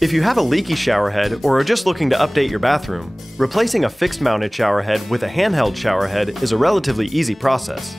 If you have a leaky shower head or are just looking to update your bathroom, replacing a fixed mounted shower head with a handheld shower head is a relatively easy process.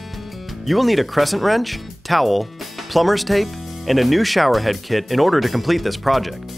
You will need a crescent wrench, towel, plumber's tape, and a new shower head kit in order to complete this project.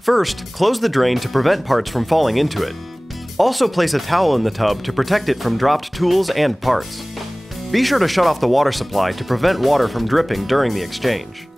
First, close the drain to prevent parts from falling into it. Also place a towel in the tub to protect it from dropped tools and parts. Be sure to shut off the water supply to prevent water from dripping during the exchange.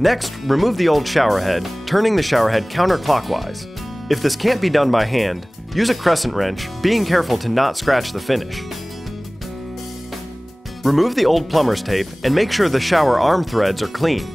Next, remove the old shower head, turning the shower head counterclockwise. If this can't be done by hand, use a crescent wrench, being careful to not scratch the finish. Remove the old plumber's tape and make sure the shower arm threads are clean.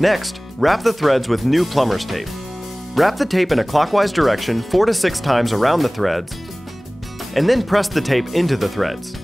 Next, wrap the threads with new plumber's tape. Wrap the tape in a clockwise direction 4 to 6 times around the threads, and then press the tape into the threads.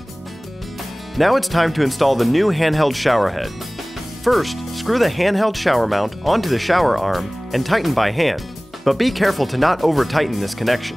Now it's time to install the new handheld shower head. First, screw the handheld shower mount onto the shower arm and tighten by hand, but be careful to not over tighten this connection.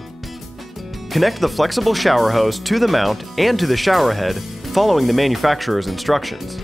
Connect the flexible shower hose to the mount and to the shower head following the manufacturer's instructions.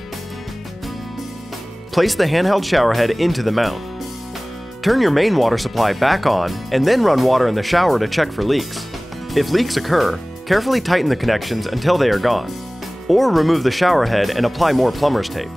Place the handheld shower head into the mount. Turn your main water supply back on and then run water in the shower to check for leaks. If leaks occur, carefully tighten the connections until they are gone, or remove the shower head and apply more plumber's tape.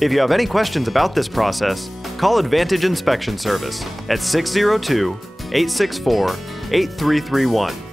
If you have any questions about this process, call Advantage Inspection Service at 602 864 8331